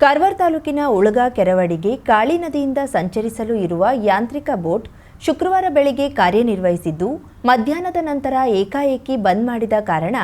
ಕಾರವಾರ ತಾಲೂಕಿನ ಉಳಗ ಕೆರವಡಿಗೆ ಕಾಳಿ ನದಿಯಿಂದ ಸಂಚರಿಸಲು ಇರುವ ಯಾಂತ್ರಿಕ ಬೋಟ್ ಶುಕ್ರವಾರ ಬೆಳಿಗ್ಗೆ ಕಾರ್ಯನಿರ್ವಹಿಸಿದ್ದು, ಮಧ್ಯಾಹ್ನದ ನಂತರ ಏಕಾಏಕಿ ಬಂದ್ ಮಾಡಿದ ಕಾರಣ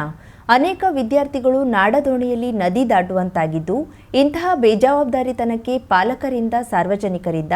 ಅನೇಕ ವಿದ್ಯಾರ್ಥಿಗಳು ನಾಡದೋಣಿಯಲ್ಲಿ ನದಿ ದಾಟುವಂತಾಗಿದ್ದು, ಇಂತಹ ಬೇಜವಾಬ್ದಾರಿತನಕ್ಕೆ ಪಾಲಕರಿಂದ ಸಾರ್ವಜನಿಕರಿಂದ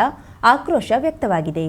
ಆಕ್ರೋಶ ವ್ಯಕ್ತವಾಗಿದೆ.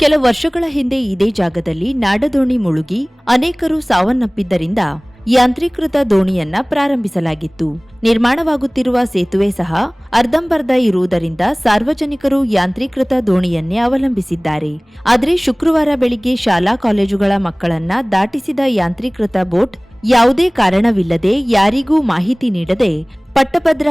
ಕೆಲ ವರ್ಷಗಳ ಹಿಂದೆ ಇದೇ ಜಾಗದಲ್ಲಿ ನಾಡದೋಣಿ ಮುಳುಗಿ ಅನೇಕರು ಸಾವನ್ನಪ್ಪಿದ್ದರಿಂದ ಯಾಂತ್ರೀಕೃತ ದೋಣಿಯನ್ನ ಪ್ರಾರಂಭಿಸಲಾಗಿತ್ತು. ನಿರ್ಮಾಣವಾಗುತ್ತಿರುವ ಸೇತುವೆ ಸಹ ಅರ್ಧಂಬರ್ಧ ಇರುವುದರಿಂದ ಸಾರ್ವಜನಿಕರು ಯಾಂತ್ರೀಕೃತ ದೋಣಿಯನ್ನೇ ಅವಲಂಬಿಸಿದ್ದಾರೆ. ಆದರೆ ಶುಕ್ರವಾರ ಬೆಳಿಗ್ಗೆ ಶಾಲಾ ಕಾಲೇಜುಗಳ ಮಕ್ಕಳನ್ನ ದಾಟಿಸಿದ ಯಾಂತ್ರೀಕೃತ ಬೋಟ್ ಯಾವುದೇ ಕಾರಣವಿಲ್ಲದೆ ಯಾರಿಗೂ ಮಾಹಿತಿ ನೀಡದೆ ಪಟ್ಟಭದ್ರ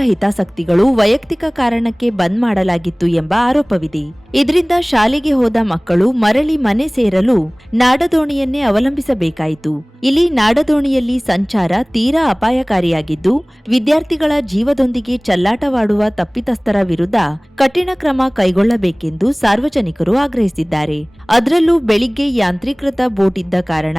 ಹಿತಾಸಕ್ತಿಗಳು ವೈಯಕ್ತಿಕ ಕಾರಣಕ್ಕೆ ಬಂದ್ ಮಾಡಲಾಗಿತ್ತು ಎಂಬ ಆರೋಪವಿದೆ. ಇದರಿಂದ ಶಾಲೆಗೆ ಹೋದ ಮಕ್ಕಳು ಮರಳಿ ಮನೆ ಸೇರಲು ನಾಡದೋಣಿಯನ್ನೇ ಅವಲಂಬಿಸಬೇಕಾಯಿತು. ಇಲ್ಲಿ ನಾಡದೋಣಿಯಲ್ಲಿ ಸಂಚಾರ ತೀರಾ ಅಪಾಯಕಾರಿಯಾಗಿದ್ದು, ವಿದ್ಯಾರ್ಥಿಗಳ ಜೀವದೊಂದಿಗೆ ಚಲ್ಲಾಟವಾಡುವ ತಪ್ಪಿತಸ್ಥರ ವಿರುದ್ಧ ಕಠಿಣ ಕ್ರಮ ಕೈಗೊಳ್ಳಬೇಕೆಂದು ಸಾರ್ವಜನಿಕರು ಆಗ್ರಹಿಸಿದ್ದಾರೆ. ಅದರಲ್ಲೂ ಬೆಳಿಗ್ಗೆ ಯಾಂತ್ರೀಕೃತ ಬೋಟ್ ಇದ್ದ ಕಾರಣ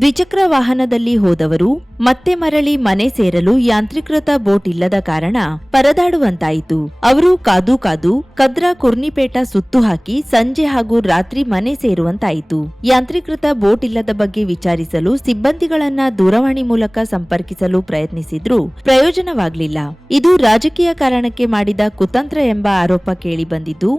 ದ್ವಿಚಕ್ರ ವಾಹನದಲ್ಲಿ ಹೋದವರು ಮತ್ತೆ ಮರಳಿ ಮನೆ ಸೇರಲು ಯಾಂತ್ರೀಕೃತ ಬೋಟ್ ಇಲ್ಲದ ಕಾರಣ ಪರದಾಡುವಂತಾಯಿತು. ಅವರು ಕಾದು ಕಾದು ಕದ್ರಾ ಕುರ್ನಿಪೇಟ ಸುತ್ತು ಹಾಕಿ ಸಂಜೆ ಹಾಗೂ ರಾತ್ರಿ ಮನೆ ಸೇರುವಂತಾಯಿತು. ಯಾಂತ್ರೀಕೃತ ಬೋಟ್ ಇಲ್ಲದ ಬಗ್ಗೆ ವಿಚಾರಿಸಲು ಸಿಬ್ಬಂದಿಗಳನ್ನ ದೂರವಾಣಿ ಮೂಲಕ ಸಂಪರ್ಕಿಸಲು ಪ್ರಯತ್ನಿಸಿದ್ರೂ ಪ್ರಯೋಜನವಾಗಲಿಲ್ಲ. ಇದು ರಾಜಕೀಯ ಕಾರಣಕ್ಕೆ ಮಾಡಿದ ಕುತಂತ್ರ ಎಂಬ ಆರೋಪ ಕೇಳಿಬಂದಿದ್ದು,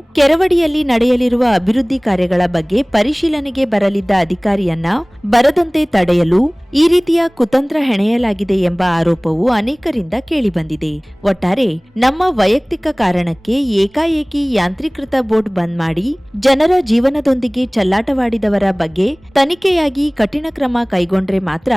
ಕೆರವಡಿಯಲ್ಲಿ ನಡೆಯಲಿರುವ ಅಭಿವೃದ್ಧಿ ಕಾರ್ಯಗಳ ಬಗ್ಗೆ ಪರಿಶೀಲನೆಗೆ ಬರಲಿದ್ದ ಅಧಿಕಾರಿಯನ್ನ ಬರದಂತೆ ತಡೆಯಲು ಈ ರೀತಿಯ ಕುತಂತ್ರ ಹೆಣೆಯಲಾಗಿದೆ ಎಂಬ ಆರೋಪವು ಅನೇಕರಿಂದ ಕೇಳಿಬಂದಿದೆ. ಒಟ್ಟಾರೆ, ನಮ್ಮ ವೈಯಕ್ತಿಕ ಕಾರಣಕ್ಕೆ ಏಕಾಏಕಿ ಯಾಂತ್ರೀಕೃತ ಬೋಟ್ ಬಂದ್ ಮಾಡಿ ಜನರ ಜೀವನದೊಂದಿಗೆ ಚಲ್ಲಾಟವಾಡಿದವರ ಬಗ್ಗೆ ತನಿಖೆಯಾಗಿ ಕಠಿಣ ಕ್ರಮ ಕೈಗೊಂಡ್ರೆ ಮಾತ್ರ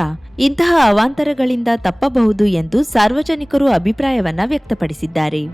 ಇಂತಹ ಅವಾಂತರಗಳಿಂದ ತಪ್ಪಬಹುದು ಎಂದು ಸಾರ್ವಜನಿಕರು ಅಭಿಪ್ರಾಯವನ್ನ ವ್ಯಕ್ತಪಡಿಸಿದ್ದಾರೆ.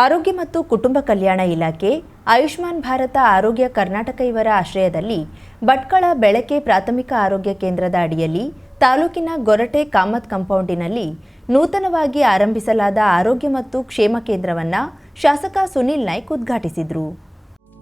ಆರೋಗ್ಯ ಮತ್ತು ಕುಟುಂಬ ಕಲ್ಯಾಣ ಇಲಾಖೆ ಆಯುಷ್ಮಾನ್ ಭಾರತ ಆರೋಗ್ಯ ಕರ್ನಾಟಕ ಇವರ ಆಶ್ರಯದಲ್ಲಿ ಭಟ್ಕಳ ಬೆಳಕೆ ಪ್ರಾಥಮಿಕ ಆರೋಗ್ಯ ಕೇಂದ್ರದ ಅಡಿಯಲ್ಲಿ ತಾಲೂಕಿನ ಗೊರಟೆ ಕಾಮತ್ ಕಾಂಪೌಂಡಿನಲ್ಲಿ ನೂತನವಾಗಿ ಆರಂಭಿಸಲಾದ ಆರೋಗ್ಯ ಮತ್ತು ಕ್ಷೇಮ ಕೇಂದ್ರವನ್ನು ಶಾಸಕ ಸುನಿಲ್ ನಾಯ್ಕ್ ಉದ್ಘಾಟಿಸಿದರು.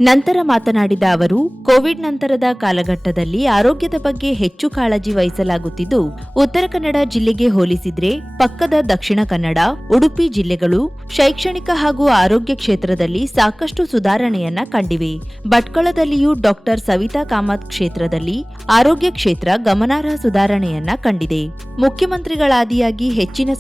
ನಂತರ ಮಾತನಾಡಿದ ಅವರು, ಕೋವಿಡ್ ನಂತರದ ಕಾಲಘಟ್ಟದಲ್ಲಿ ಆರೋಗ್ಯದ ಬಗ್ಗೆ ಹೆಚ್ಚು ಕಾಳಜಿ ವಹಿಸಲಾಗುತ್ತಿದ್ದು, ಉತ್ತರ ಕನ್ನಡ ಜಿಲ್ಲೆಗೆ ಹೋಲಿಸಿದ್ರೆ ಪಕ್ಕದ ದಕ್ಷಿಣ ಕನ್ನಡ, ಉಡುಪಿ ಜಿಲ್ಲೆಗಳು ಶೈಕ್ಷಣಿಕ ಹಾಗೂ ಆರೋಗ್ಯ ಕ್ಷೇತ್ರದಲ್ಲಿ ಸಾಕಷ್ಟು ಸುಧಾರಣೆಯನ್ನ ಕಂಡಿವೆ. ಭಟ್ಕಳದಲ್ಲಿಯೂ ಡಾಕ್ಟರ್ ಸವಿತಾ ಕಾಮತ್ ಕ್ಷೇತ್ರದಲ್ಲಿ ಆರೋಗ್ಯ ಕ್ಷೇತ್ರ ಗಮನಾರ್ಹ ಸುಧಾರಣೆಯನ್ನ ಕಂಡಿದೆ. ಮುಖ್ಯಮಂತ್ರಿಗಳಾದಿಯಾಗಿ ಹೆಚ್ಚಿನ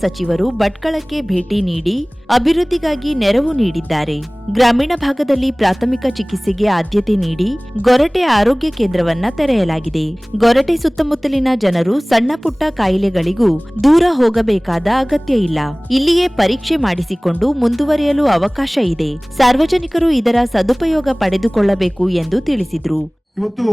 ಸಚಿವರು ಭಟ್ಕಳಕ್ಕೆ ಭೇಟಿ ನೀಡಿ ಅಭಿವೃದ್ಧಿಗಾಗಿ ನೆರವು ನೀಡಿದ್ದಾರೆ. ಗ್ರಾಮೀಣ ಭಾಗದಲ್ಲಿ ಪ್ರಾಥಮಿಕ ಚಿಕಿತ್ಸೆಗೆ ಆದ್ಯತೆ ನೀಡಿ ಗೊರಟೆ ಆರೋಗ್ಯ ಕೇಂದ್ರವನ್ನ ತೆರೆಯಲಾಗಿದೆ. ಗೊರಟೆ ಸುತ್ತಮುತ್ತಲಿನ ಜನರು ಸಣ್ಣ ಪುಟ್ಟ ಕಾಯಿಲೆಗಳಿಗೂ ದೂರ ಹೋಗಬೇಕಾದ ಅಗತ್ಯ ಇಲ್ಲ. ಇಲ್ಲಿಯೇ ಪರೀಕ್ಷೆ ಮಾಡಿಸಿಕೊಂಡು ಮುಂದುವರಿಯಲು ಅವಕಾಶ ಇದೆ. ಸಾರ್ವಜನಿಕರು ಇದರ ಸದುಪಯೋಗ ಪಡೆದುಕೊಳ್ಳಬೇಕು ಎಂದು ತಿಳಿಸಿದ್ರು. ಇವತ್ತು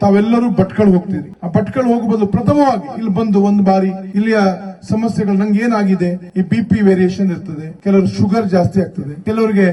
ತಾವೆಲ್ಲರೂ ಭಟ್ಕಳು ಹೋಗ್ತೀರಿ. ಆ ಭಟ್ಕಳು ಹೋಗಬಹುದು ಪ್ರಥಮವಾಗಿ ಇಲ್ಲಿ ಬಂದು ಒಂದು ಬಾರಿ ಇಲ್ಲಿಯ ಸಮಸ್ಯೆಗಳು ನಂಗೆ ಏನಾಗಿದೆ? ಈ ಬಿ ಪಿ ವೇರಿಯೇಷನ್ ಇರ್ತದೆ. ಕೆಲವರು ಶುಗರ್ ಜಾಸ್ತಿ ಆಗ್ತದೆ. ಕೆಲವರಿಗೆ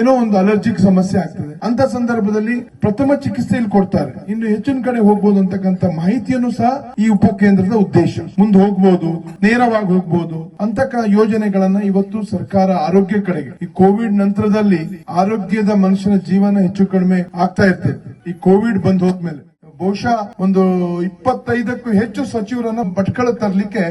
ಏನೋ ಒಂದು ಅಲರ್ಜಿಕ್ ಸಮಸ್ಯೆ ಆಗ್ತದೆ. ಅಂತ ಸಂದರ್ಭದಲ್ಲಿ ಪ್ರಥಮ ಚಿಕಿತ್ಸೆಯಲ್ಲಿ ಕೊಡ್ತಾರೆ. ಇನ್ನು ಹೆಚ್ಚಿನ ಕಡೆ ಹೋಗ್ಬೋದು ಅಂತಕ್ಕಂಥ ಮಾಹಿತಿಯನ್ನು ಸಹ ಈ ಉಪಕೇಂದ್ರದ ಉದ್ದೇಶ. ಮುಂದೆ ಹೋಗ್ಬೋದು, ನೇರವಾಗಿ ಹೋಗ್ಬೋದು ಅಂತಕ್ಕ ಯೋಜನೆಗಳನ್ನ ಇವತ್ತು ಸರ್ಕಾರ ಆರೋಗ್ಯ ಕಡೆಗೆ. ಈ ಕೋವಿಡ್ ನಂತರದಲ್ಲಿ ಆರೋಗ್ಯದ ಮನುಷ್ಯನ ಜೀವನ ಹೆಚ್ಚು ಕಡಿಮೆ ಆಗ್ತಾ ಇರ್ತದೆ. ಈ ಕೋವಿಡ್ ಬಂದ್ ಹೋದ್ಮೇಲೆ. ಬಹುಶಃ ಒಂದು ಇಪ್ಪತ್ತೈದಕ್ಕೂ ಹೆಚ್ಚು ಸಚಿವರನ್ನ ಭಟ್ಕಳ ತರಲಿಕ್ಕೆ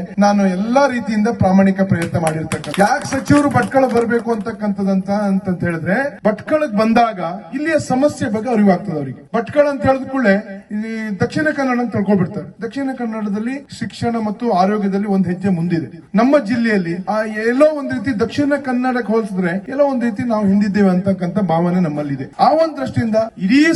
ನಾನು ಎಲ್ಲಾ ರೀತಿಯಿಂದ ಪ್ರಾಮಾಣಿಕ ಪ್ರಯತ್ನ ಮಾಡಿರ್ತಕ್ಕಂಥ ಯಾಕೆ ಸಚಿವರು ಭಟ್ಕಳ ಬರಬೇಕು ಅಂತಕ್ಕಂಥದಂತ ಅಂತ ಹೇಳಿದ್ರೆ ಭಟ್ಕಳಕ್ ಬಂದಾಗ ಇಲ್ಲಿಯ ಸಮಸ್ಯೆ ಬಗ್ಗೆ ಅರಿವಾಗ್ತದೆ ಅವರಿಗೆ. ಭಟ್ಕಳ ಅಂತ ಹೇಳಿದ ಕೂಡಲೇ ಇಲ್ಲಿ ದಕ್ಷಿಣ ಕನ್ನಡ ತಿಳ್ಕೊಬಿಡ್ತಾರೆ. ದಕ್ಷಿಣ ಕನ್ನಡದಲ್ಲಿ ಶಿಕ್ಷಣ ಮತ್ತು ಆರೋಗ್ಯದಲ್ಲಿ ಒಂದು ಹೆಜ್ಜೆ ಮುಂದಿದೆ. ನಮ್ಮ ಜಿಲ್ಲೆಯಲ್ಲಿ ಆ ಎಲ್ಲೋ ಒಂದ್ ರೀತಿ ದಕ್ಷಿಣ ಕನ್ನಡಕ್ಕೆ ಹೋಲಿಸಿದ್ರೆ ಎಲ್ಲೋ ಒಂದ್ ರೀತಿ ನಾವು ಹಿಂದಿದ್ದೇವೆ ಅಂತಕ್ಕಂಥ ಭಾವನೆ ನಮ್ಮಲ್ಲಿದೆ. ಆ ಒಂದ್ ದೃಷ್ಟಿಯಿಂದ ಇಡೀ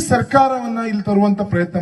ಸರ್ಕಾರವನ್ನ ಇಲ್ಲಿ ತರುವಂತ ಪ್ರಯತ್ನ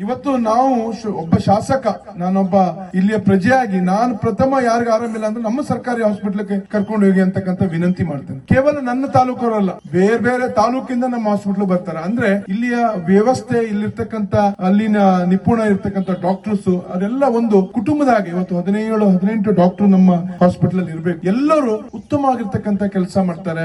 ಇವತ್ತು ನಾವು ಒಬ್ಬ ಶಾಸಕ, ನಾನೊಬ್ಬ ಇಲ್ಲಿಯ ಪ್ರಜೆಯಾಗಿ, ನಾನು ಪ್ರಥಮ ಯಾರಿಗೂ ಆರಾಮಿಲ್ಲ ಅಂದ್ರೆ ನಮ್ಮ ಸರ್ಕಾರಿ ಹಾಸ್ಪಿಟಲ್ಗೆ ಕರ್ಕೊಂಡು ಹೋಗಿ ಅಂತಕ್ಕಂಥ ವಿನಂತಿ ಮಾಡ್ತೇನೆ. ಕೇವಲ ನನ್ನ ತಾಲೂಕವರಲ್ಲ ಬೇರೆ ಬೇರೆ ತಾಲೂಕಿಂದ ನಮ್ಮ ಹಾಸ್ಪಿಟಲ್ ಬರ್ತಾರೆ. ಅಂದ್ರೆ ಇಲ್ಲಿಯ ವ್ಯವಸ್ಥೆ, ಇಲ್ಲಿರ್ತಕ್ಕಂಥ ಅಲ್ಲಿನ ನಿಪುಣ ಇರ್ತಕ್ಕಂಥ ಡಾಕ್ಟರ್ಸ್ ಅದೆಲ್ಲ ಒಂದು ಕುಟುಂಬದ ಹಾಗೆ. ಇವತ್ತು ಹದಿನೇಳು, ಹದಿನೆಂಟು ಡಾಕ್ಟರ್ ನಮ್ಮ ಹಾಸ್ಪಿಟಲ್ ಅಲ್ಲಿ ಇರಬೇಕು. ಎಲ್ಲರೂ ಉತ್ತಮವಾಗಿರ್ತಕ್ಕಂಥ ಕೆಲಸ ಮಾಡ್ತಾರೆ.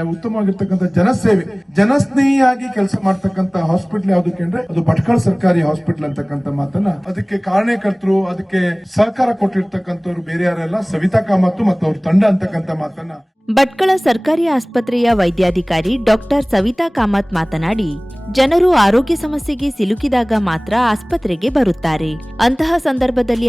ಉತ್ತಮವಾಗಿರ್ತಕ್ಕಂಥ ಜನಸೇವೆ, ಜನಸ್ನೇಹಿಯಾಗಿ ಕೆಲಸ ಮಾಡ್ತಕ್ಕಂಥ ಹಾಸ್ಪಿಟಲ್ ಯಾವ್ದು ಅಂದ್ರೆ ಅದು ಭಟ್ಕಳ ಸರ್ಕಾರಿ ಹಾಸ್ಪಿಟಲ್ ಹಾಸ್ಪಿಟಲ್ ಅಂತಕ್ಕಂಥ ಮಾತನ್ನ ಅದಕ್ಕೆ ಕಾರಣಕರ್ತರು ಅದಕ್ಕೆ ಸಹಕಾರ ಕೊಟ್ಟಿರ್ತಕ್ಕಂಥವ್ರು ಬೇರೆ ಯಾರೆಲ್ಲ ಸವಿತಾ ಕಾಮತ್ತು ಮತ್ತು ಅವ್ರ ತಂಡ ಅಂತಕ್ಕಂಥ ಮಾತನ್ನ ಭಟ್ಕಳ ಸರ್ಕಾರಿ ಆಸ್ಪತ್ರೆಯ ವೈದ್ಯಾಧಿಕಾರಿ ಡಾಕ್ಟರ್ ಸವಿತಾ ಕಾಮತ್ ಮಾತನಾಡಿ, ಜನರು ಆರೋಗ್ಯ ಸಮಸ್ಯೆಗೆ ಸಿಲುಕಿದಾಗ ಮಾತ್ರ ಆಸ್ಪತ್ರೆಗೆ ಬರುತ್ತಾರೆ. ಅಂತಹ ಸಂದರ್ಭದಲ್ಲಿ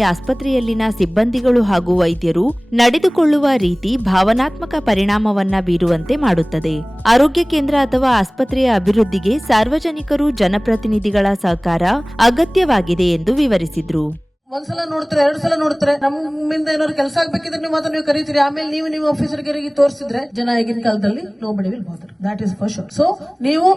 ಆಸ್ಪತ್ರೆಯಲ್ಲಿನ ಸಿಬ್ಬಂದಿಗಳು ಹಾಗೂ ವೈದ್ಯರು ನಡೆದುಕೊಳ್ಳುವ ರೀತಿ ಭಾವನಾತ್ಮಕ ಪರಿಣಾಮವನ್ನ ಬೀರುವಂತೆ ಮಾಡುತ್ತದೆ. ಆರೋಗ್ಯ ಕೇಂದ್ರ ಅಥವಾ ಆಸ್ಪತ್ರೆಯ ಅಭಿವೃದ್ಧಿಗೆ ಸಾರ್ವಜನಿಕರು ಜನಪ್ರತಿನಿಧಿಗಳ ಸಹಕಾರ ಅಗತ್ಯವಾಗಿದೆ ಎಂದು ವಿವರಿಸಿದ್ರು. ಒಂದ್ಸಲ ನೋಡ್ತಾರೆ ಎರಡ್ ಸಲ ನೋಡ್ತಾರೆ? ನಮ್ಮಿಂದ ಏನಾದ್ರು ಕೆಲಸ ಆಗ್ಬೇಕಿದ್ರೆ ನೀವು ಮಾತ್ರ ನೀವು ಕರೀತೀರಿ. ಆಮೇಲೆ ನೀವು ನೀವು ಆಫೀಸರ್ಗೆ ತೋರಿಸಿದ್ರೆ ಜನ ಈಗಿನ ಕಾಲದಲ್ಲಿ nobody will bother that is for sure so ನೀವು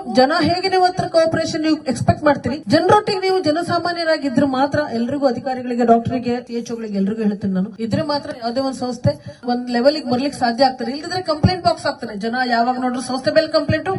ಜನ ಹೇಗೆ ನೀವು ಹತ್ರ ಕೋಆಪರೇಷನ್ ನೀವು ಎಕ್ಸ್ಪೆಕ್ಟ್ ಮಾಡ್ತೀರಿ? ಜನರೊಟ್ಟಿಗೆ ನೀವು ಜನಸಾಮಾನ್ಯರಾಗಿದ್ರೆ ಮಾತ್ರ ಎಲ್ರಿಗೂ ಅಧಿಕಾರಿಗಳಿಗೆ ಡಾಕ್ಟರ್ಗೆ ಗಳಿಗೆ ಎಲ್ರಿಗೂ ಹೇಳ್ತೀನಿ ನಾನು. ಇದ್ರೆ ಮಾತ್ರ ಯಾವುದೇ ಒಂದು ಸಂಸ್ಥೆ ಒಂದ್ ಲೆವೆಲ್ ಬರ್ಲಿಕ್ಕೆ ಸಾಧ್ಯ ಆಗ್ತಾರೆ ಇಲ್ಲದಿದ್ರೆ ಕಂಪ್ಲೇಂಟ್ ಬಾಕ್ಸ್ ಆಗ್ತಾರೆ ಜನ ಯಾವಾಗ ನೋಡ್ರು ಸಂಸ್ಥೆ ಮೇಲೆ ಕಂಪ್ಲೇಂಟ್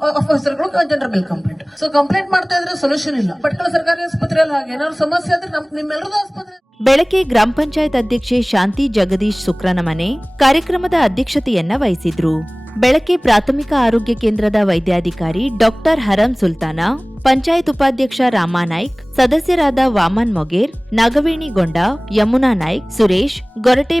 ಆಫೀಸರ್ಗಳು ಜನರ ಮೇಲೆ ಕಂಪ್ಲೇಂಟ್ ಸೊ ಕಂಪ್ಲೇಂಟ್ ಮಾಡ್ತಾ ಇದ್ರೆ ಸೊಲ್ಯೂಷನ್ ಇಲ್ಲ. ಪಟ್ಟಣ ಸರ್ಕಾರಿ ಆಸ್ಪತ್ರೆಯಲ್ಲಿ ಹಾಗೆ ಏನಾದ್ರು ಸಮಸ್ಯೆ ಆದ್ರೆ ನಮ್ ನಿಮ್ಮೆಲ್ಲರದು ಆಸ್ಪತ್ರೆ ಬೆಳಗ್ಗೆ ಗ್ರಾಮ ಪಂಚಾಯತ್ ಅಧ್ಯಕ್ಷೆ ಶಾಂತಿ ಜಗದೀಶ್ ಸುಕ್ರನಮನೆ ಕಾರ್ಯಕ್ರಮದ ಅಧ್ಯಕ್ಷತೆಯನ್ನ ವಹಿಸಿದ್ರು. ಬೆಳಗ್ಗೆ ಪ್ರಾಥಮಿಕ ಆರೋಗ್ಯ ಕೇಂದ್ರದ ವೈದ್ಯಾಧಿಕಾರಿ ಡಾಕ್ಟರ್ ಹರಂ ಸುಲ್ತಾನ ಪಂಚಾಯತ್ ಉಪಾಧ್ಯಕ್ಷ ರಾಮಾನಾಯ್ಕ್ ಸದಸ್ಯರಾದ ವಾಮನ್ ಮೊಗೇರ್ ನಾಗವೇಣಿಗೊಂಡ ಯಮುನಾ ನಾಯ್ಕ್, ಸುರೇಶ್, ಗೊರಟೆ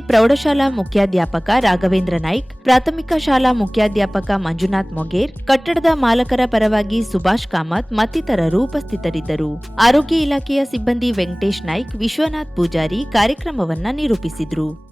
ಪ್ರೌಢಶಾಲಾ ಮುಖ್ಯಾಧ್ಯಾಪಕ ರಾಘವೇಂದ್ರ ನಾಯ್ಕ್, ಪ್ರಾಥಮಿಕ ಶಾಲಾ ಮುಖ್ಯಾಧ್ಯಾಪಕ ಮಂಜುನಾಥ್ ಮೊಗೇರ್, ಕಟ್ಟಡದ ಮಾಲಕರ ಪರವಾಗಿ ಸುಭಾಷ್ ಕಾಮತ್ ಮತ್ತಿತರರು ಉಪಸ್ಥಿತರಿದ್ದರು. ಆರೋಗ್ಯ ಇಲಾಖೆಯ ಸಿಬ್ಬಂದಿ ವೆಂಕಟೇಶ್ ನಾಯ್ಕ್, ವಿಶ್ವನಾಥ್ ಪೂಜಾರಿ ಕಾರ್ಯಕ್ರಮವನ್ನ ನಿರೂಪಿಸಿದ್ರು.